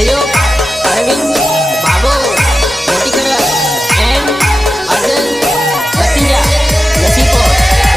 સહયોગ અરવિંદ, બાબો મોટી કડવા એમ, અર્જન રતિંજા નસીપો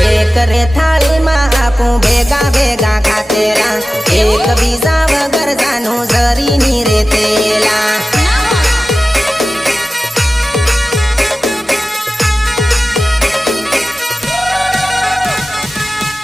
એક રે થાળીમાં આપું ભેગા ભેગા ખાતેરા એક બીજા વગર જાનું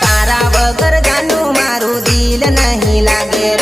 તારા વગર જાનું મારું દિલ નહીં લાગે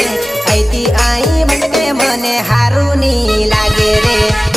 મને હારું નહીં લાગે રે.